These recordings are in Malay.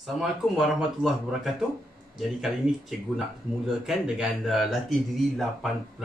Assalamualaikum warahmatullahi wabarakatuh. Jadi kali ini cikgu nak mulakan dengan uh, latih diri 8.8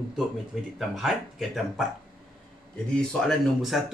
untuk matematik tambahan tingkatan 4. Jadi soalan nombor 1,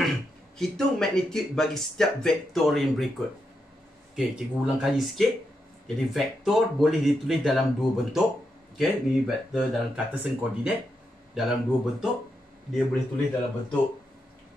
hitung magnitude bagi setiap vektor yang berikut. Okey, cikgu ulang kali sikit. Jadi vektor boleh ditulis dalam dua bentuk. Okey, ini vektor dalam Cartesian koordinat dalam dua bentuk. Dia boleh tulis dalam bentuk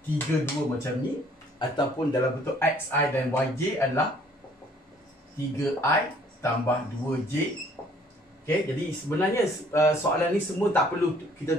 3 2 macam ni ataupun dalam bentuk xi dan yj adalah 3i tambah 2j. Okey, jadi sebenarnya uh, soalan ni semua tak perlu kita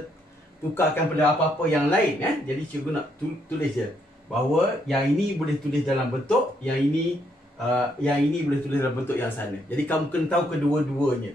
tukarkan pada apa-apa yang lain eh. Jadi cikgu nak tulis je bahawa yang ini boleh tulis dalam bentuk yang ini uh, yang ini boleh tulis dalam bentuk yang sana. Jadi kamu kena tahu kedua-duanya.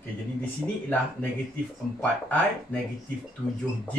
Okey, jadi di sini ialah negatif 4i, negatif 7j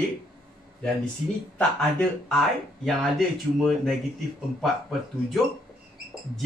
dan di sini tak ada I Yang ada cuma negatif 4 per 7 J.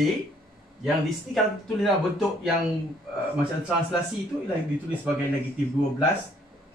Yang di sini kalau tulis dalam bentuk yang uh, Macam translasi itu Ialah ditulis sebagai negatif 12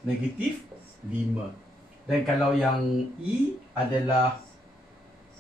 Negatif 5 Dan kalau yang E adalah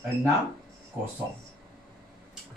6 kosong.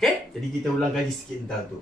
Okay Jadi kita ulang kaji sikit tentang tu.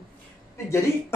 Jadi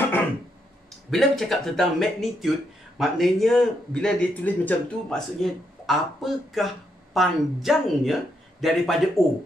Bila bercakap tentang magnitude Maknanya Bila dia tulis macam tu Maksudnya apakah panjangnya daripada O.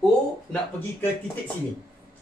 O nak pergi ke titik sini.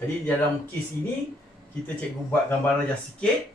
Jadi dalam kes ini, kita cikgu buat gambaran yang sikit.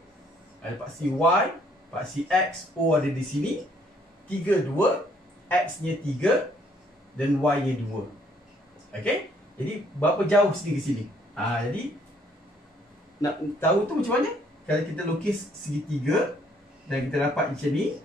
Ada paksi Y, paksi X, O ada di sini. 3, 2. X-nya 3 dan Y-nya 2. Okay? Jadi, berapa jauh sini ke sini? Ha, jadi, nak tahu tu macam mana? Kalau kita lukis segitiga dan kita dapat macam ni,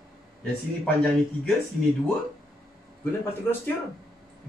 yang sini panjangnya 3, sini 2 Guna Pythagoras theorem.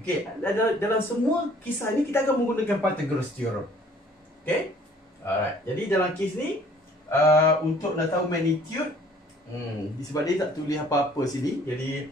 Okey, dalam, dalam semua kisah ni kita akan menggunakan Pythagoras theorem. Okey? Alright, jadi dalam kes ni uh, Untuk nak tahu magnitude hmm, Sebab dia tak tulis apa-apa sini. Jadi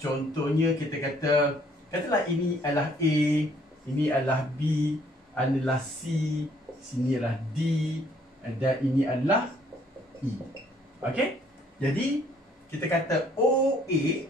Contohnya kita kata Katalah ini adalah A Ini adalah B Adalah C Sini adalah D Dan ini adalah E. Okey? Jadi kita kata OA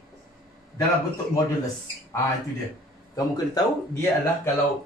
dalam bentuk modulus. Ah itu dia. Kamu kena tahu dia adalah kalau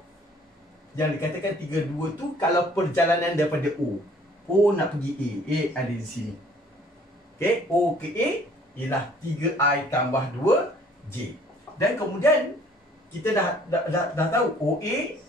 yang dikatakan 32 tu kalau perjalanan daripada O. O nak pergi A. A ada di sini. Okey, O ke A ialah 3i tambah 2 J. Dan kemudian kita dah dah, dah, dah tahu OA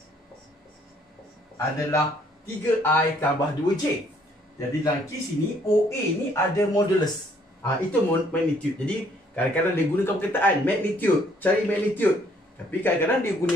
adalah 3i tambah 2J. Jadi dalam kes ini OA ni ada modulus. Ah ha, itu magnitude. Jadi kadang-kadang dia gunakan perkataan magnitude, cari magnitude. Tapi kadang-kadang dia guna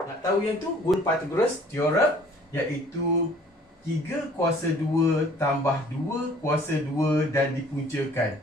nak tahu yang tu guna Pythagoras theorem iaitu 3 kuasa 2 tambah 2 kuasa 2 dan dipuncakan.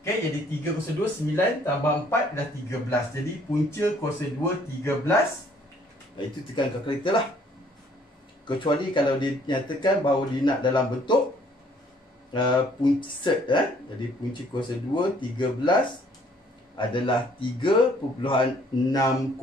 Okey, jadi 3 kuasa 2 9 tambah 4 dah 13. Jadi punca kuasa 2 13. Nah, itu tekan kalkulator lah. Kecuali kalau dia nyatakan bahawa dia nak dalam bentuk uh, punca set eh. Jadi punca kuasa 2 13 adalah 3.60555.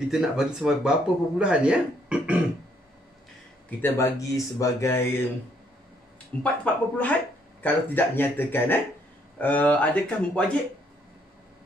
Kita nak bagi sebagai berapa perpuluhan ya? Kita bagi sebagai 4 4 perpuluhan kalau tidak nyatakan eh. Uh, adakah wajib?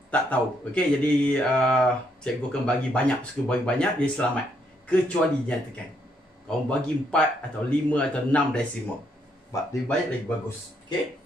Tak tahu. Okey, jadi uh, cikgu akan bagi banyak, suka bagi banyak dia selamat kecuali nyatakan. Kau bagi 4 atau 5 atau 6 desimal. Sebab lebih banyak lagi bagus. Okey.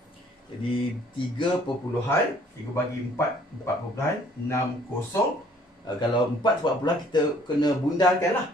Jadi 3 perpuluhan, kita bagi 4, 4 perpuluhan, 6 kosong. Uh, kalau 4 perpuluhan kita kena bundarkan lah.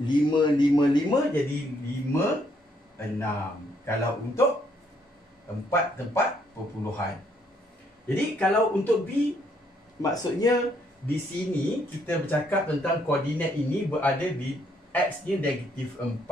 5, 5, 5 jadi 5, 6. Kalau untuk 4 tempat perpuluhan. Jadi kalau untuk B, maksudnya di sini kita bercakap tentang koordinat ini berada di X-nya negatif 4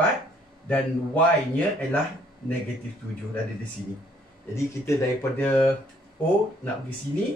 dan Y-nya adalah negatif 7 ada di sini. Jadi kita daripada O nak pergi sini.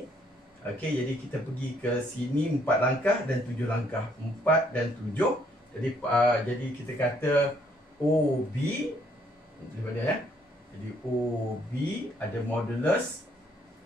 Okey, jadi kita pergi ke sini 4 langkah dan 7 langkah. 4 dan 7. Jadi uh, jadi kita kata OB daripada ya. Jadi OB ada modulus.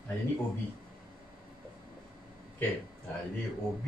Nah, ini OB. Okey. Nah, jadi OB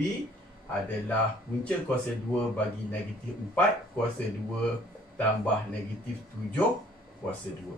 adalah punca kuasa 2 bagi negatif 4 kuasa 2 tambah negatif 7 kuasa 2.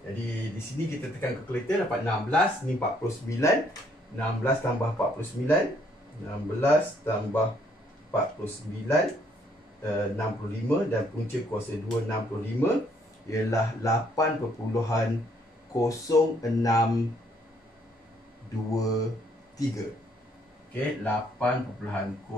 Jadi di sini kita tekan kalkulator dapat 16 ni 49 16 tambah 49 16 tambah 49 uh, 65 dan punca kuasa 2 65 ialah 8.0623. Okey, 8.062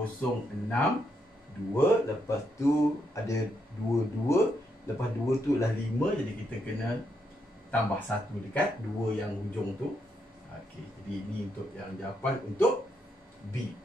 lepas tu ada 22 lepas 2 tu ialah 5 jadi kita kena tambah 1 dekat 2 yang hujung tu. Okey, jadi ini untuk yang jawapan untuk B.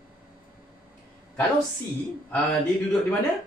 Kalau C, uh, dia duduk di mana?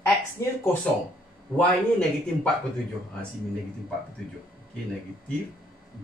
X-nya kosong. Y-nya negatif 4.7. Ha, sini negatif 4.7. Okey, negatif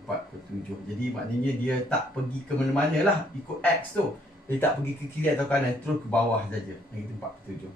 4.7. Jadi maknanya dia tak pergi ke mana-mana lah ikut X tu. Dia tak pergi ke kiri atau kanan, terus ke bawah saja. Negatif 4.7.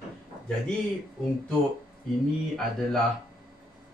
Jadi untuk ini adalah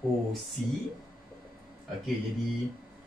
OC. Okey, jadi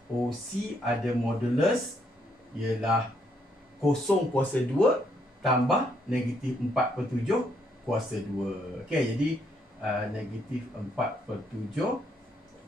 OC ada modulus ialah kosong kuasa 2 tambah negatif 4.7 kuasa 2. Okey, jadi uh, negatif 4 per 7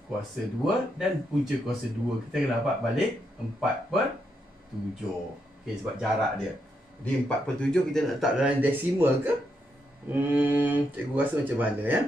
kuasa 2 dan punca kuasa 2 kita kena dapat balik 4 per 7 ok sebab jarak dia. Jadi 4 per 7 kita nak letak dalam desimal ke? Hmm, cikgu rasa macam mana ya?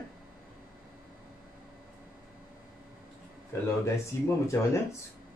Kalau desimal macam mana?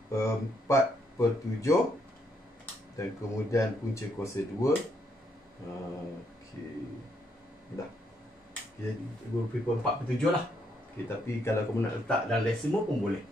4 per 7 dan kemudian punca kuasa 2 uh, dah. Jadi cikgu prefer 4 per 7 lah okay, Tapi kalau kamu nak letak dalam decimal pun boleh.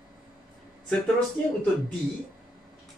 Seterusnya untuk D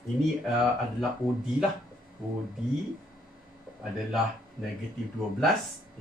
Ini uh, adalah OD lah. OD adalah negatif 12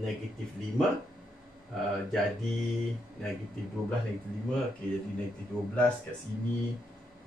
Negatif 5 uh, Jadi negatif 12 negatif 5 okay, Jadi negatif 12 kat sini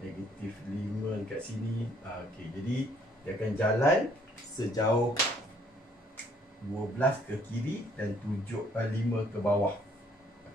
Negatif 5 dekat sini. Uh, okay, Jadi dia akan jalan sejauh 12 ke kiri dan 7 5 ke bawah.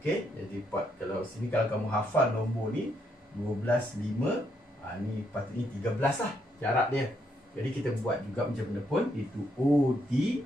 Okey, jadi part kalau sini kalau kamu hafal nombor ni 12 5 ha, ni patutnya 13 lah jarak dia. Jadi kita buat juga macam mana pun itu OD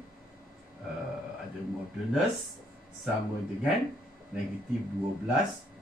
uh, ada modulus sama dengan negatif 12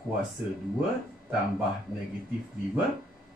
kuasa 2 tambah negatif 5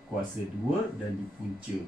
kuasa 2 dan dipunca.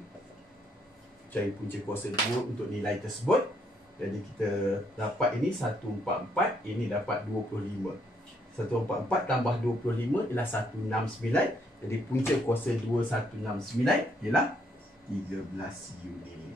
Cari punca kuasa 2 untuk nilai tersebut. Jadi kita dapat ini 144, ini dapat 25. 144 tambah 25 ialah 169. Jadi punca kuasa 2 169 ialah 13 unit.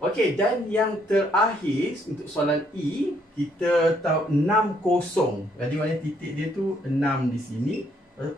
Okey, dan yang terakhir untuk soalan E, kita tahu 6 kosong. Jadi mana titik dia tu 6 di sini.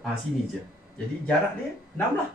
Ah sini je. Jadi jarak dia 6 lah.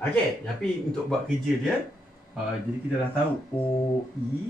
Okey, tapi untuk buat kerja dia uh, jadi kita dah tahu OE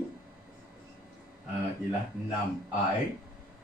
uh, ialah 6I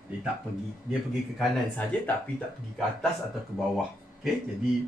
dia tak pergi dia pergi ke kanan saja tapi tak pergi ke atas atau ke bawah. Okey jadi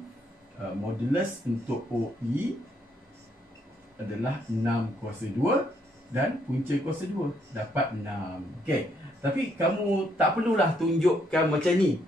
uh, modulus untuk OE adalah 6 kuasa 2 dan punca kuasa 2 dapat 6 okey tapi kamu tak perlulah tunjukkan macam ni.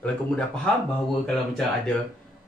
Kalau kamu dah faham bahawa kalau macam ada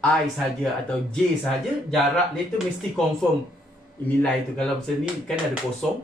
I saja atau J saja jarak dia tu mesti confirm. Nilai tu kalau macam ni kan ada kosong.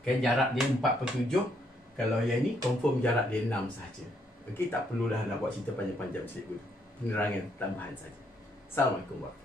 Kan jarak dia 4 per 7 kalau yang ni confirm jarak dia 6 saja okey tak perlulah nak buat cerita panjang-panjang cikgu penerangan tambahan saja assalamualaikum warahmatullahi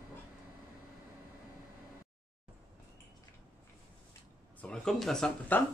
Assalamualaikum dan selamat petang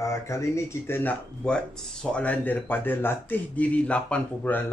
uh, Kali ni kita nak buat soalan daripada latih diri 8.8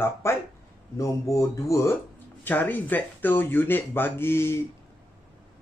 Nombor 2 Cari vektor unit bagi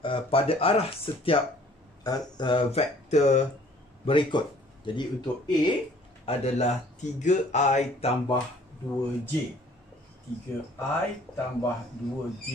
Uh, pada arah setiap uh, uh, vektor berikut. Jadi untuk A adalah 3i tambah 2j. 3i tambah 2j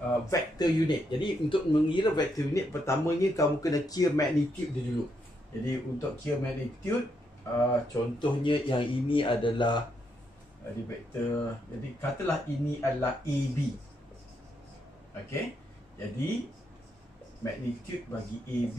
uh, vektor unit. Jadi untuk mengira vektor unit pertamanya kamu kena kira magnitude dia dulu. Jadi untuk kira magnitude uh, contohnya yang ini adalah uh, di vektor jadi katalah ini adalah AB. Okey. Jadi magnitude bagi AB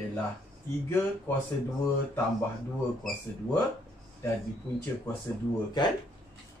ialah 3 kuasa 2 tambah 2 kuasa 2 dan dipunca kuasa 2 kan?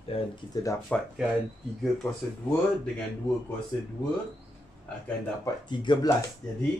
Dan kita dapatkan 3 kuasa 2 dengan 2 kuasa 2 akan dapat 13 jadi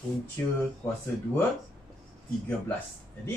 punca kuasa 2 13 jadi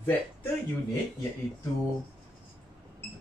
vektor unit iaitu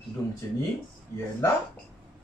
tudung macam ni ialah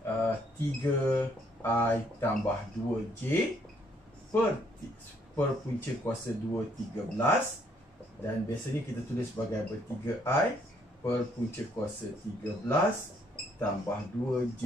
uh, 3i tambah 2j per per punca kuasa 2 13 Dan biasanya kita tulis sebagai bertiga I per punca kuasa 13 tambah 2J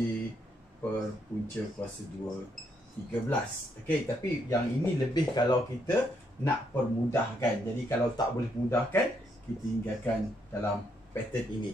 per punca kuasa 2 13. Okey, tapi yang ini lebih kalau kita nak permudahkan. Jadi kalau tak boleh mudahkan, kita tinggalkan dalam pattern ini.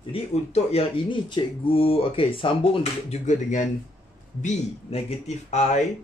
Jadi untuk yang ini cikgu okey sambung juga dengan B negatif I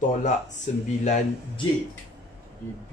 tolak 9J. Jadi B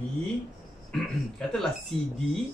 katalah CD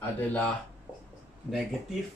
adalah negatif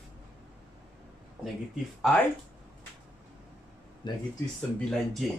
negatif I negatif 9J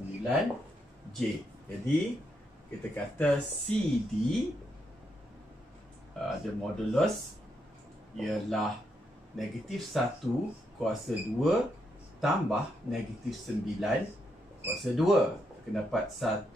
9J jadi kita kata CD uh, ada modulus ialah negatif 1 kuasa 2 tambah negatif 9 kuasa 2 kena dapat 1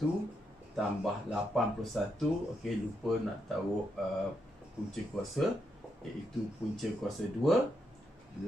tambah 81 ok lupa nak tahu uh, punca kuasa iaitu punca kuasa 2 82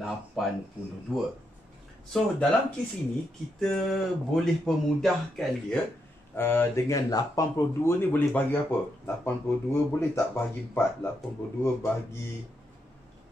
so dalam kes ini kita boleh pemudahkan dia uh, dengan 82 ni boleh bagi apa? 82 boleh tak bagi 4 82 bagi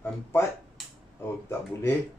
4 oh tak boleh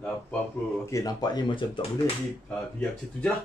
80 okey nampaknya macam tak boleh. Jadi uh, biar macam tu je lah.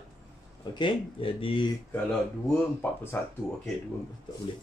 Okey jadi kalau 2 41 okey 2 tak boleh.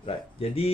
Right jadi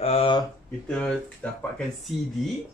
uh, kita dapatkan CD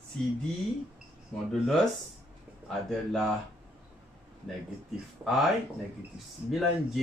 CD modulus adalah negatif I negatif 9J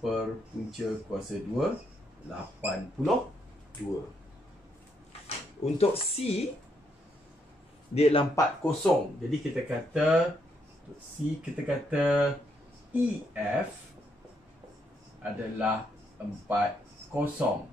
per punca kuasa 2 82 untuk C dia adalah 4 kosong. Jadi kita kata C kita kata EF adalah 4 kosong.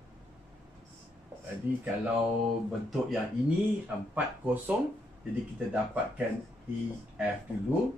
Jadi kalau bentuk yang ini 4 kosong, jadi kita dapatkan EF dulu.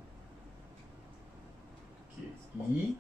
Okay, E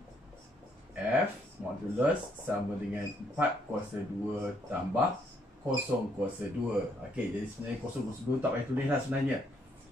F modulus sama dengan 4 kuasa 2 tambah kosong kuasa 2 Okey, jadi sebenarnya kosong kuasa 2 tak payah tulis lah sebenarnya.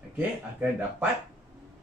Okey, akan dapat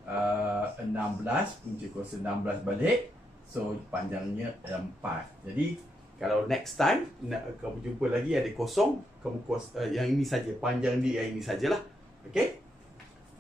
uh, 16 punca kuasa 16 balik. So, panjangnya 4 Jadi, kalau next time nak kamu jumpa lagi ada kosong kamu kuasa, uh, Yang ini saja, panjang dia yang ini sajalah. Okey?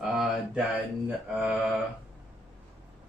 Uh, Dan uh,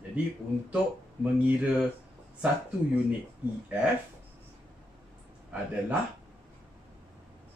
Jadi, untuk mengira satu unit EF adalah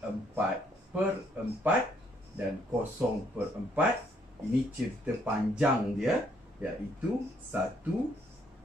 4 per 4 dan 0 per 4 ini cerita panjang dia iaitu 1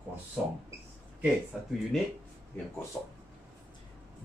kosong. Okey, satu unit yang kosong.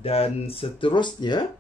Dan seterusnya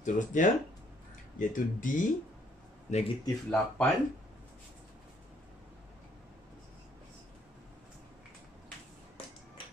seterusnya iaitu D negatif 8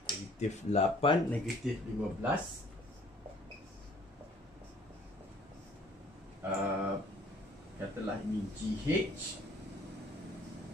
negatif 8 negatif 15 uh, katalah ini GH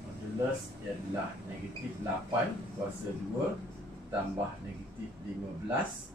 modulus ialah negatif 8 kuasa 2 tambah negatif 15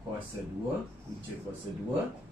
kuasa 2 punca kuasa 2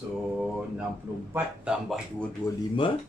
So 64 tambah 225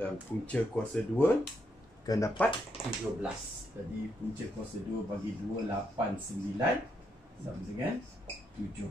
Dan punca kuasa 2 Akan dapat 17 Jadi punca kuasa 2 bagi 2 8 9 Sama dengan 17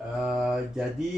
uh, Jadi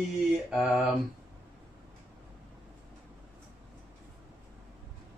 um,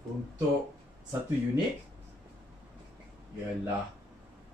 Untuk satu unit ialah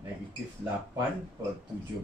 negatif 8 per 17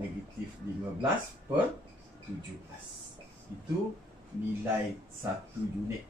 negatif 15 per 17 itu nilai satu unit.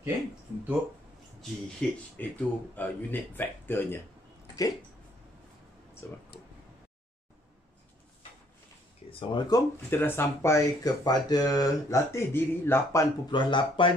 Okay? untuk GH itu uh, unit vektornya. Okay? Assalamualaikum. Okay, Assalamualaikum. Kita dah sampai kepada latih diri 8.8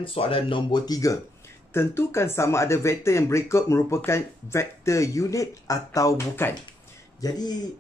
soalan nombor 3 tentukan sama ada vektor yang berikut merupakan vektor unit atau bukan. Jadi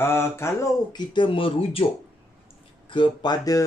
uh, kalau kita merujuk kepada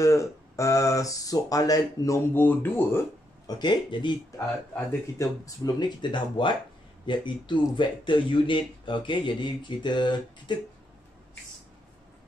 uh, soalan nombor 2, Okey, jadi uh, ada kita sebelum ni kita dah buat iaitu vektor unit. Okey, jadi kita kita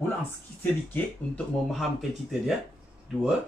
ulang sedikit untuk memahamkan cerita dia. Dua.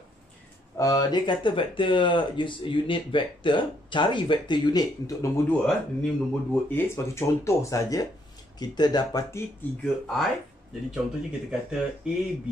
Uh, dia kata vektor unit vektor cari vektor unit untuk nombor dua. Ini nombor dua a sebagai contoh saja. Kita dapati 3i. Jadi contohnya kita kata AB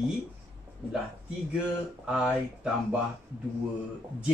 ialah 3i tambah 2j.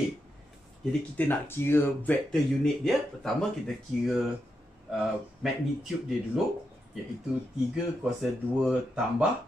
Jadi kita nak kira vektor unit dia. Pertama kita kira uh, magnitude dia dulu iaitu 3 kuasa 2 tambah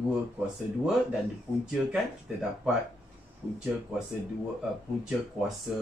2 kuasa 2 dan dipuncakan kita dapat punca kuasa 2 uh, punca kuasa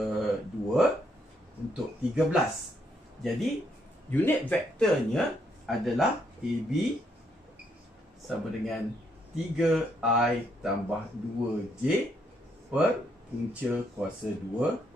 2 untuk 13. Jadi unit vektornya adalah AB sama dengan 3i tambah 2j per punca kuasa 2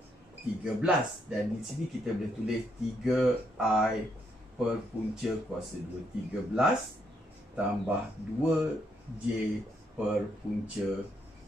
13 dan di sini kita boleh tulis 3i per punca kuasa 2 13 tambah 2j per punca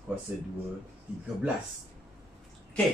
kuasa 2 13 Okey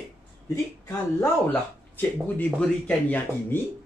jadi kalaulah cikgu diberikan yang ini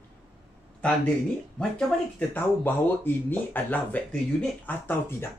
tanda ini macam mana kita tahu bahawa ini adalah vektor unit atau tidak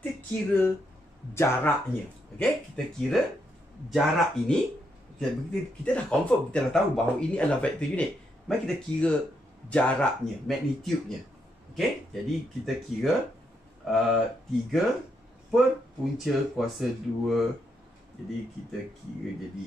kita kira jaraknya okey kita kira jarak ini kita, kita dah confirm, kita dah tahu bahawa ini adalah vector unit. Mari kita kira jaraknya, magnitude-nya. Okay, jadi kita kira uh, 3 per punca kuasa 2. Jadi kita kira jadi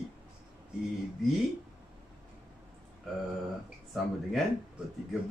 AB uh, sama dengan per 13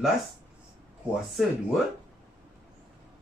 kuasa 2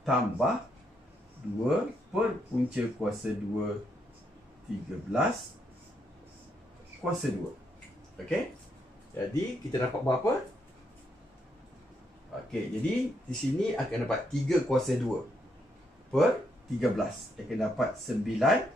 tambah 2 per punca kuasa 2 13 kuasa 2. Okey. Jadi kita dapat berapa? Okey, jadi di sini akan dapat 3 kuasa 2 per 13. Akan dapat 9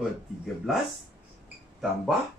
per 13 tambah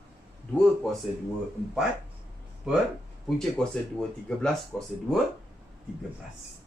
2 kuasa 2 4 per punca kuasa 2 13 kuasa 2 13.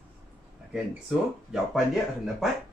Okay, so jawapan dia akan dapat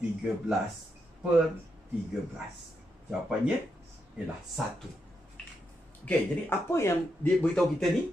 13 per 13. Jawapannya ialah 1. Okay, jadi apa yang dia beritahu kita ni?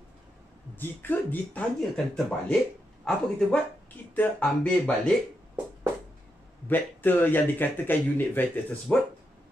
Jika ditanyakan terbalik, apa kita buat? Kita ambil balik vektor yang dikatakan unit vektor tersebut,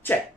check.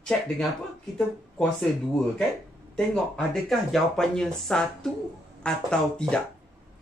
Check dengan apa? Kita kuasa dua kan? Tengok adakah jawapannya satu atau tidak.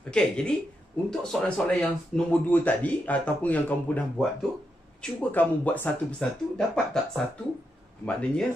Okay, jadi untuk soalan-soalan yang nombor dua tadi ataupun yang kamu pernah buat tu, cuba kamu buat satu persatu, dapat tak satu? Maknanya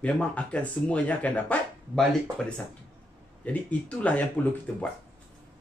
memang akan semuanya akan dapat balik kepada satu. Jadi itulah yang perlu kita buat.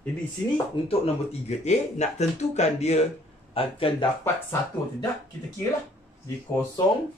Jadi di sini untuk nombor 3A nak tentukan dia akan dapat satu atau tidak, kita kira lah. Di kosong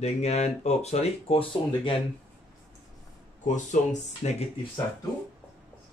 dengan, oh sorry, kosong dengan kosong negatif satu.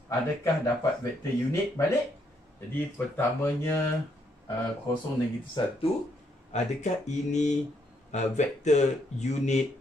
Adakah dapat vektor unit balik? Jadi pertamanya uh, kosong negatif satu. Adakah ini uh, vektor unit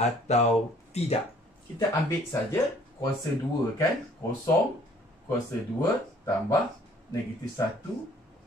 atau tidak. Kita ambil saja kuasa 2 kan. Kosong kuasa 2 tambah negatif 1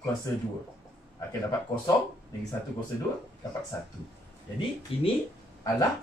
kuasa 2. Akan dapat kosong negatif 1 kuasa 2 dapat 1. Jadi ini adalah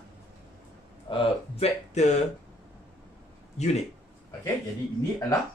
uh, vektor unit. Okey, jadi ini adalah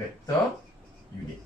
vektor unit.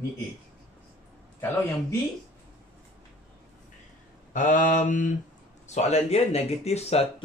Ni A. Kalau yang B um, Soalan dia negatif 1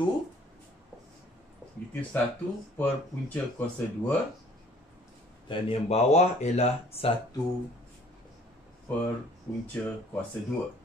Negatif 1 per punca kuasa 2 Dan yang bawah ialah 1 per punca kuasa 2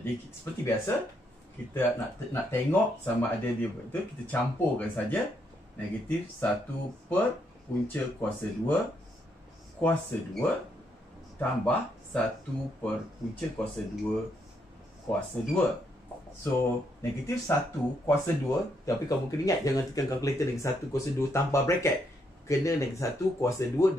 Jadi seperti biasa Kita nak nak tengok sama ada dia betul Kita campurkan saja Negatif 1 per punca kuasa 2 Kuasa 2 Tambah 1 per punca kuasa 2 Kuasa 2 So, negatif 1 kuasa 2 Tapi kamu kena ingat Jangan tekan kalkulator dengan 1 kuasa 2 tanpa bracket. Kena dengan 1 kuasa 2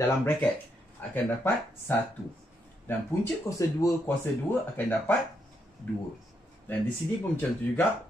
dalam bracket. Akan dapat 1 Dan punca kuasa 2 kuasa 2 akan dapat 2 Dan di sini pun macam tu juga.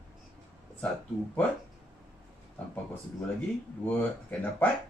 1 per Tanpa kuasa 2 lagi 2 akan dapat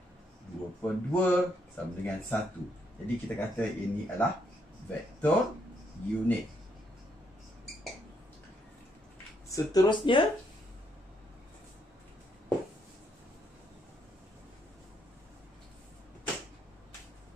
2 per 2 sama dengan 1 Jadi kita kata ini adalah Vektor unit. Seterusnya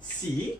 C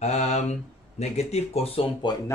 um, negatif 0.6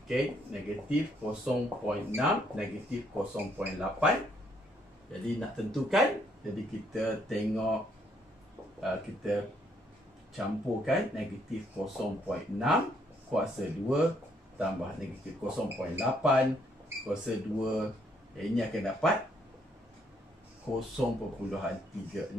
okay, negatif 0.6 negatif 0.8 jadi nak tentukan jadi kita tengok uh, kita campurkan negatif 0.6 kuasa 2 tambah negatif 0.8 kuasa 2 yang ini akan dapat 0.36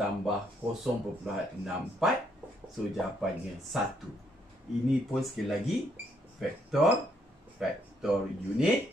tambah 0.64 So jawapannya 1 Ini pun sekali lagi. Vektor Vektor unit.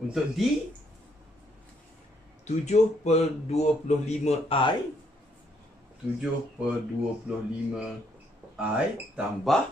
Untuk D 7 per 25 I. 7 per 25 I Tambah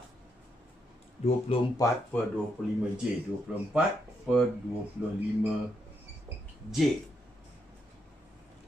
24 per 25 J. 24 per 25 J.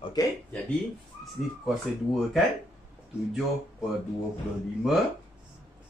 Okey, jadi sini kuasa 2 kan 7 per 25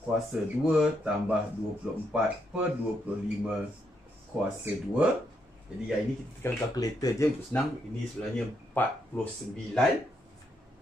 kuasa 2 tambah 24 per 25 kuasa 2 jadi yang ini kita tekan kalkulator je untuk senang. Ini sebenarnya 49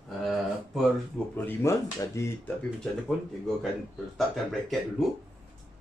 uh, per 25 jadi tapi macam mana pun cikgu akan letakkan bracket dulu.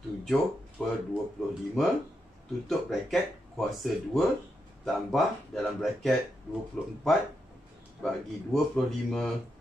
7 per 25 tutup bracket kuasa 2 tambah dalam bracket 24 bagi 25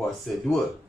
kuasa 2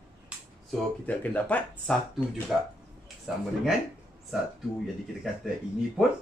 So kita akan dapat 1 juga. Sama dengan 1 Jadi kita kata ini pun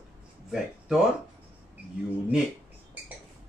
Vektor unit.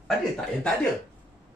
Ada tak? Yang tak ada?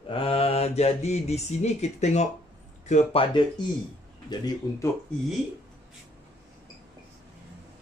Uh, Jadi di sini kita tengok Kepada E. Jadi untuk E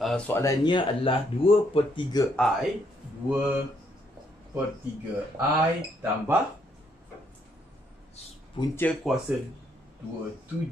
uh, Soalannya adalah 2 per 3 I. 2 per 3 I Tambah Punca kuasa 2, 7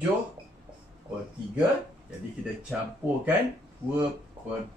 per 3 Jadi kita campurkan. 2 per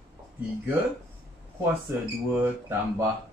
3 Kuasa 2 tambah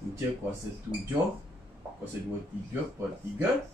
Punca kuasa 7 Kuasa 2, 3 per 3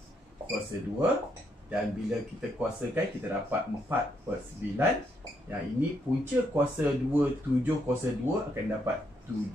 Kuasa 2 Dan bila kita kuasakan Kita dapat 4 per 9 Yang ini punca kuasa 2, 7 kuasa 2 Akan dapat 7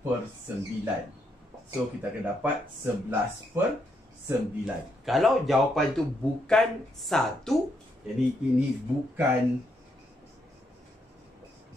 per 9 So kita akan dapat 11 per 9 9 Kalau jawapan itu bukan satu Jadi ini bukan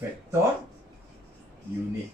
Vektor Unit.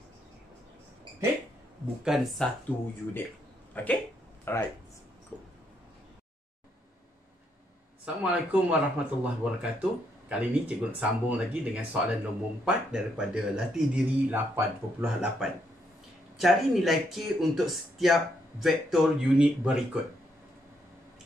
Okay Bukan satu unit. Okay Alright. Assalamualaikum warahmatullahi wabarakatuh. Kali ini cikgu nak sambung lagi dengan soalan nombor 4 Daripada latih diri 8.8 Cari nilai K untuk setiap vektor unit berikut.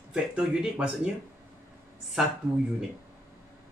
Vektor unit maksudnya satu unit.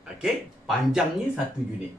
Okey, panjangnya satu unit.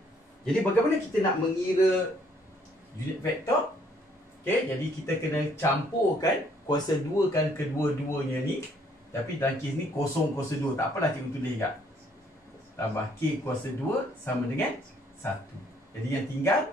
Jadi bagaimana kita nak mengira unit vektor? Okey, jadi kita kena campurkan kuasa dua kan kedua-duanya ni. Tapi dalam kes ni kosong kuasa dua. Tak apalah cikgu tulis kat. Tambah K kuasa dua sama dengan satu. Jadi yang tinggal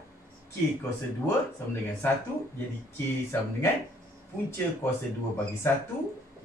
K kuasa dua sama dengan satu. Jadi K sama dengan punca kuasa 2 bagi 1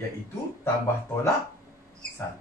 iaitu tambah tolak 1.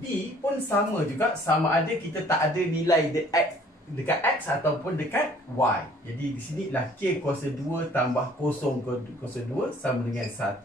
B pun sama juga sama ada kita tak ada nilai X dekat X ataupun dekat Y. Jadi di sini lah K kuasa 2 tambah kosong kuasa 2 sama dengan 1.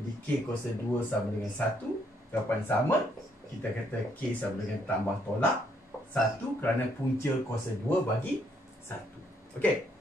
Jadi K kuasa 2 sama dengan 1. Kapan sama? Kita kata K sama dengan tambah tolak 1 kerana punca kuasa 2 bagi 1. Okey.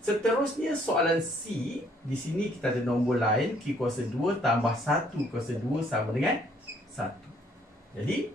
Seterusnya soalan C Di sini kita ada nombor lain Q kuasa 2 tambah 1 kuasa 2 sama dengan 1 Jadi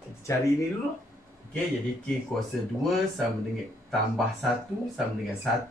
Kita cari ini dulu. Okey, jadi Q kuasa 2 sama dengan Tambah 1 sama dengan 1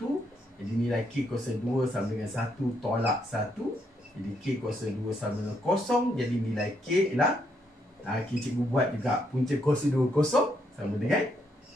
Jadi nilai Q kuasa 2 sama dengan 1 Tolak 1 Jadi Q kuasa 2 sama dengan 0 Jadi nilai K ialah ha, cikgu buat juga Punca kuasa 2 kosong Sama dengan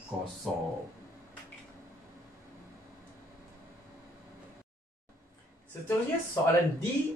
0 Seterusnya soalan D.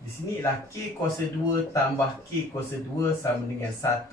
Di sini ialah K kuasa 2 tambah K kuasa 2 sama dengan 1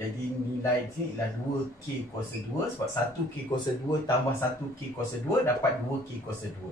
Jadi nilai di sini ialah 2K kuasa 2 Sebab 1K kuasa 2 tambah 1K kuasa 2 dapat 2K kuasa 2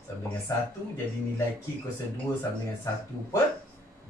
Sama dengan 1 Jadi nilai K kuasa 2 sama dengan 1 per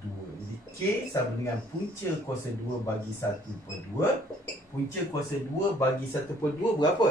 2 Jadi K sama dengan punca kuasa 2 bagi 1 per 2 Punca kuasa 2 bagi 1 per 2 berapa?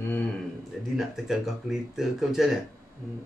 Hmm, jadi nak tekan kalkulator ke macam mana? Hmm.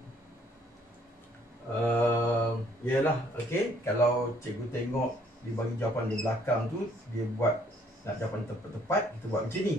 uh, Yalah, okay. Kalau cikgu tengok Dia bagi jawapan di belakang tu Dia buat nak jawapan tepat-tepat Kita buat macam ni.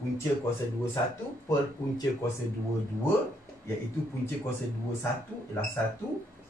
Punca kuasa 21 per punca kuasa 22 Iaitu punca kuasa 21 ialah 1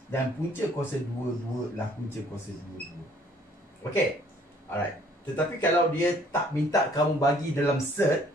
Dan punca kuasa 22 ialah punca kuasa 22 Okay Alright. Tetapi kalau dia tak minta kamu bagi dalam set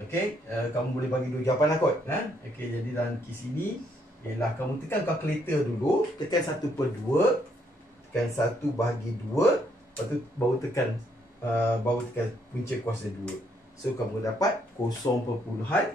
Okay uh, Kamu boleh bagi dua jawapan lah kot ha? Okay jadi dalam kes ini Ialah kamu tekan kalkulator dulu Tekan 1 per 2 Tekan 1 bahagi 2 Lepas tu baru tekan uh, Baru tekan punca kuasa 2 So kamu dapat 0 perpuluhan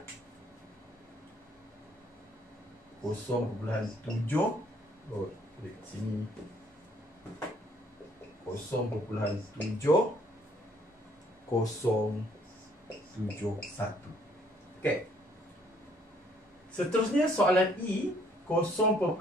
0 perpuluhan 7 Oh, klik sini 0 perpuluhan 7 0 7 1 Okay Seterusnya soalan E 0.5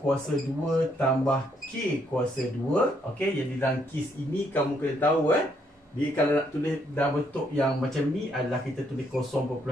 kuasa 2 tambah K kuasa 2 Okay, jadi dalam kes ini kamu kena tahu eh jadi kalau nak tulis dalam bentuk yang macam ni adalah kita tulis 0.5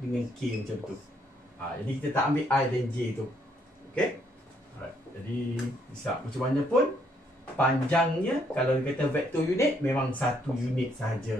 dengan K macam tu. Ha, jadi kita tak ambil I dan J tu. Okay? Alright. Jadi bisa macam mana pun panjangnya kalau kita vektor unit memang satu unit saja.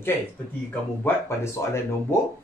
Okay, seperti kamu buat pada soalan nombor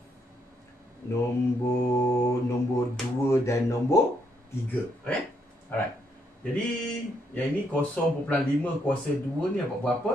nombor nombor 2 dan nombor 3. Okay? Alright. Jadi yang ini 0.5 kuasa 2 ni apa berapa?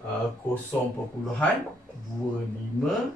Uh, kosong perpuluhan dua lima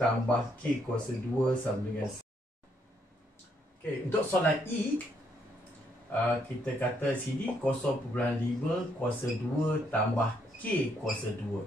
tambah K kuasa dua sama dengan Okay, untuk soalan E uh, Kita kata sini kosong perpuluhan lima kuasa dua tambah K kuasa dua.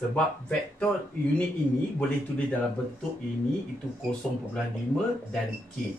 Sebab vektor unit ini boleh tulis dalam bentuk ini Itu kosong perpuluhan lima dan K.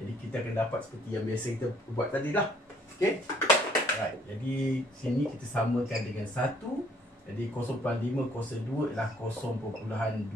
Jadi kita akan dapat seperti yang biasa kita buat tadi lah Okay Alright, jadi sini kita samakan dengan satu. Jadi 0.5 kuasa 2 ialah 0.25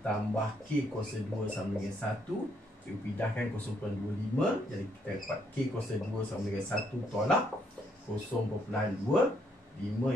tambah K kuasa 2 sama dengan 1 Kita pindahkan 0.25 Jadi kita dapat K kuasa 2 sama dengan 1 tolak 0.25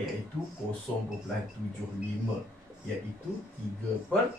iaitu 0.75 Iaitu 3 per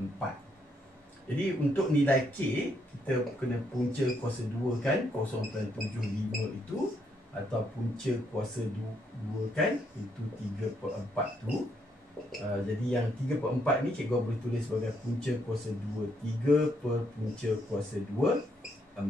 4 Jadi untuk nilai K Kita kena punca kuasa 2 kan 0.75 itu atau punca kuasa 2 kan itu 3 per 4 tu uh, jadi yang 3 per 4 ni cikgu boleh tulis sebagai punca kuasa 2 3 per punca kuasa 2 4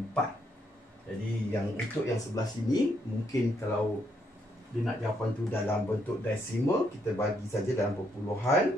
jadi yang untuk yang sebelah sini mungkin kalau dia nak jawapan tu dalam bentuk desimal kita bagi saja dalam perpuluhan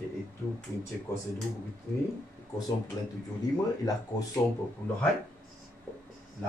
iaitu punca kuasa 2 begitu ni 0.75 ialah 0.866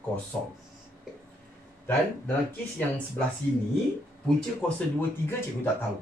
kosong. Dan dalam kes yang sebelah sini, punca kuasa 2-3 cikgu tak tahu.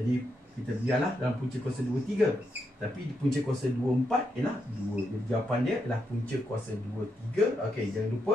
Jadi kita biarlah dalam punca kuasa 2-3. Tapi punca kuasa 2-4 ialah 2. Jadi jawapan dia ialah punca kuasa 2-3. Okey, jangan lupa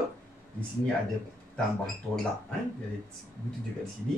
di sini ada tambah tolak. Eh? Jadi betul juga di sini.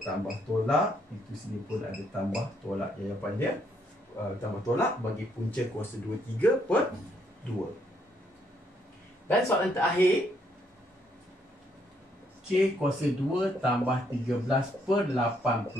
Tambah tolak. Itu sini pun ada tambah tolak. Jawapan dia uh, tambah tolak bagi punca kuasa 2-3 per 2. Dan soalan terakhir Kuasa 2 tambah 13 per 84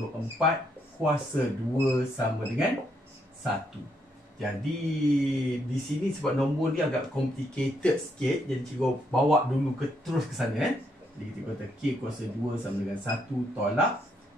kuasa 2 sama dengan 1 Jadi di sini sebab nombor ni agak complicated sikit Jadi cikgu bawa dulu ke terus ke sana eh. Jadi kita kata K kuasa 2 sama dengan 1 tolak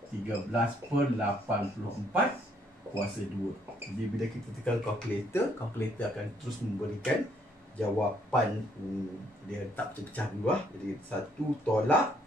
13 per 84 kuasa 2 Jadi bila kita tekan calculator Calculator akan terus memberikan jawapan hmm, dia tak pecah-pecah dulu lah. Jadi satu tolak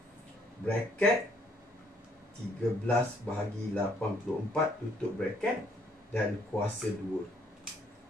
bracket 13 bahagi 84 tutup bracket dan kuasa 2.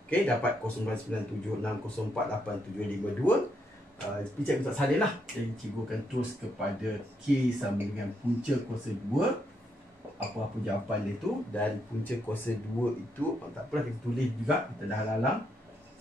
Okey, dapat 0997604872. Uh, cikgu tak salin lah. Jadi cikgu akan terus kepada K sama dengan punca kuasa 2. Apa-apa jawapan dia tu. Dan punca kuasa 2 itu, oh, tak apalah kita tulis juga. Kita dah lalang.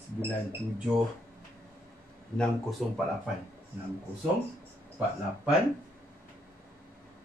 97 6048 6048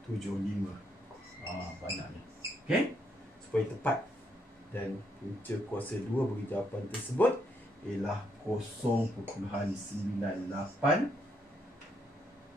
75 ah, Banyak ni. Okay? Supaya tepat. Dan punca kuasa 2 bagi jawapan tersebut Ialah 0.98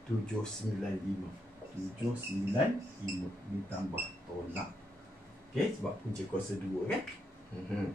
795 795 Ini tambah tolak. Okay? Sebab punca kuasa 2 kan Hmm.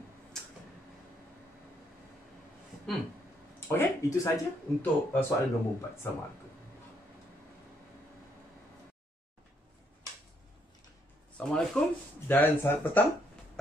Hmm. Okey, itu saja untuk uh, soalan nombor 4. Assalamualaikum. Assalamualaikum dan selamat petang.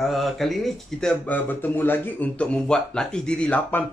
Uh, kali ini kita uh, bertemu lagi untuk membuat latih diri 8.8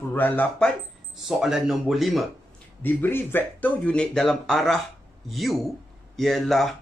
soalan nombor 5. Diberi vektor unit dalam arah U ialah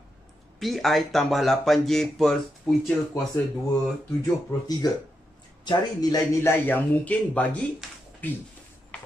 PI tambah 8J per punca kuasa 2 7 per 3. Cari nilai-nilai yang mungkin bagi P.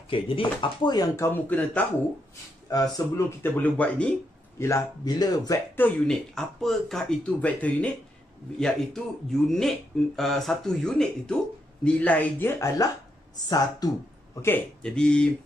Okey, jadi apa yang kamu kena tahu uh, sebelum kita boleh buat ini ialah bila vektor unit. Apakah itu vektor unit? Iaitu unit uh, satu unit itu nilai dia adalah satu. Okey, jadi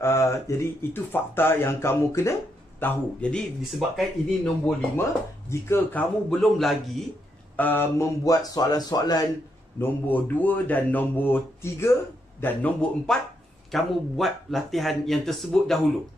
uh, jadi itu fakta yang kamu kena tahu. Jadi disebabkan ini nombor lima, jika kamu belum lagi uh, membuat soalan-soalan nombor dua dan nombor tiga dan nombor empat, kamu buat latihan yang tersebut dahulu.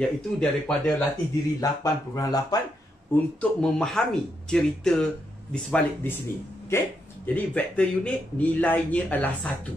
Iaitu daripada latih diri 8.8 untuk memahami cerita di sebalik di sini. Okey? Jadi vektor unit nilainya adalah satu.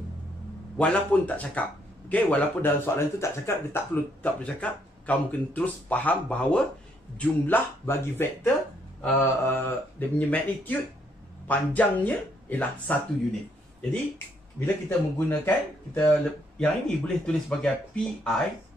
Walaupun tak cakap. Okey, walaupun dalam soalan itu tak cakap, dia tak perlu tak perlu cakap, kamu kena terus faham bahawa jumlah bagi vektor uh, uh, dia punya magnitude panjangnya ialah satu unit. Jadi bila kita menggunakan kita yang ini boleh tulis sebagai pi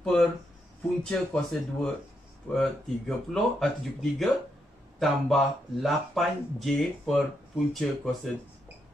per punca kuasa 2 per 30 uh, 73 tambah 8j per punca kuasa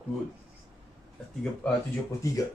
2 3 uh, 73.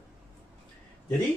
Jadi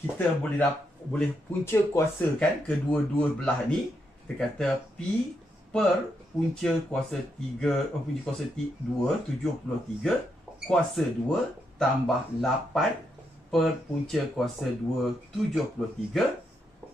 kita boleh dapat boleh punca kuasa kan kedua-dua belah ni kita kata P per punca kuasa 3 oh, punca kuasa 2 73 kuasa 2 tambah 8 per punca kuasa 2 73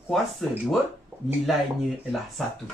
kuasa 2 nilainya ialah 1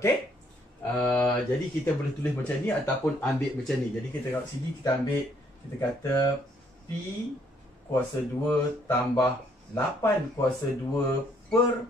okey? Uh, jadi kita boleh tulis macam ni ataupun ambil macam ni. Jadi kita kat sini kita ambil kita kata P kuasa 2 tambah 8 kuasa 2 per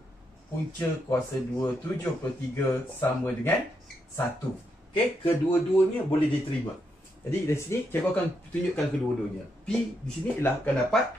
punca kuasa 2 7 per 3 sama dengan 1 Okey, kedua-duanya boleh diterima. Jadi dari sini cikgu akan tunjukkan kedua-duanya. P di sini ialah akan dapat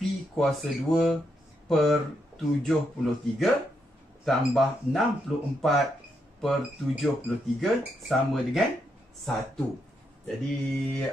P kuasa 2 per 73 Tambah 64 per 73 sama dengan 1 jadi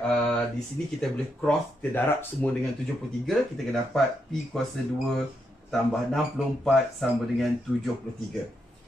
uh, di sini kita boleh cross kita darab semua dengan 73 kita akan dapat P kuasa 2 tambah 64 sama dengan 73.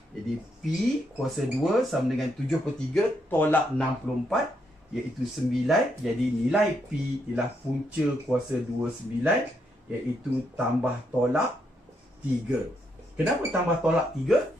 Jadi P kuasa 2 sama dengan 73 tolak 64 iaitu 9 jadi nilai P ialah punca kuasa 2 9 iaitu tambah tolak 3. Kenapa tambah tolak 3?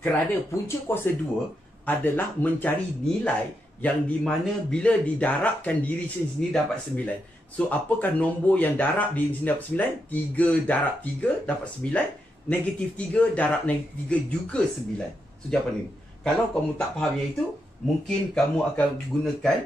Kerana punca kuasa 2 adalah mencari nilai yang di mana bila didarabkan diri sini dapat 9. So apakah nombor yang darab di sini dapat 9? 3 darab 3 dapat 9. Negatif 3 darab negatif 3 juga 9. So jawapan ini. Kalau kamu tak faham yang itu, mungkin kamu akan gunakan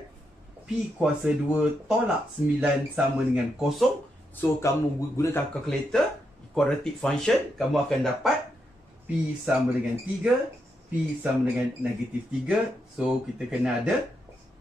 P kuasa 2 tolak 9 sama dengan 0. So kamu gunakan calculator, quadratic function, kamu akan dapat P sama dengan 3 P sama dengan negatif 3 So kita kena ada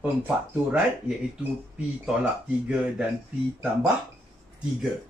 Pemfakturan iaitu P tolak 3 dan P tambah 3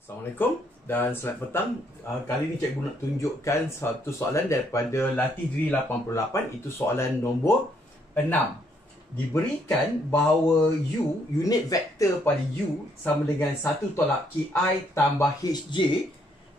Assalamualaikum dan selamat petang. Uh, Kali ini cikgu nak tunjukkan satu soalan daripada latih diri 88 Itu soalan nombor 6 Diberikan bahawa U, unit vektor pada U Sama dengan 1 tolak KI tambah HJ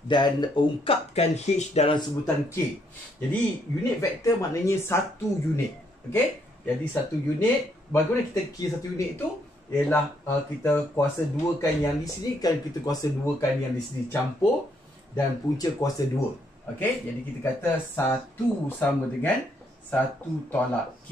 dan ungkapkan H dalam sebutan K. Jadi unit vektor maknanya satu unit. Okey? Jadi satu unit, bagaimana kita kira satu unit itu? Ialah uh, kita kuasa dua kan yang di sini kan kita kuasa dua kan yang di sini campur dan punca kuasa dua. Okey? Jadi kita kata satu sama dengan satu tolak K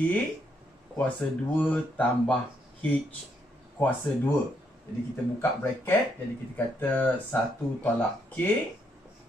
kuasa dua tambah H kuasa dua. Jadi kita buka bracket, jadi kita kata satu tolak K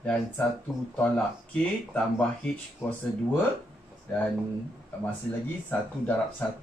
dan 1 tolak K tambah H kuasa 2 dan masih lagi 1 darab 1 1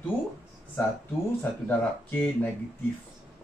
1 darab K negatif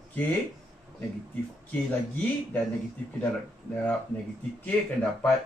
K negatif K lagi dan negatif K darab, darab negatif K akan dapat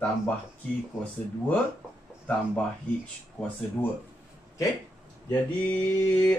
tambah K kuasa 2 tambah H kuasa 2 okay? Jadi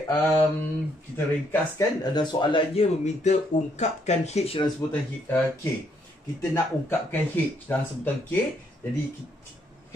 um, kita ringkaskan ada soalannya meminta ungkapkan H dalam sebutan H, uh, K. Kita nak ungkapkan H dalam sebutan K. Jadi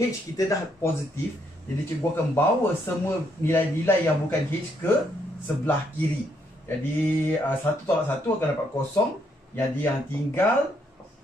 H kita dah positif. Jadi cikgu akan bawa semua nilai-nilai yang bukan H ke sebelah kiri. Jadi uh, satu tolak satu akan dapat kosong. Jadi yang tinggal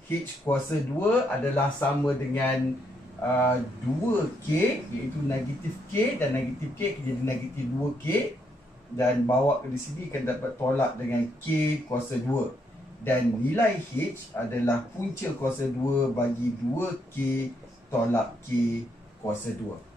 H kuasa 2 adalah sama dengan uh, 2K iaitu negatif K dan negatif K jadi negatif 2K dan bawa ke sini akan dapat tolak dengan K kuasa 2 dan nilai H adalah punca kuasa 2 bagi 2K tolak K kuasa 2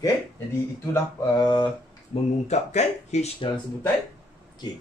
Okay, jadi itulah uh, mengungkapkan H dalam sebutan K.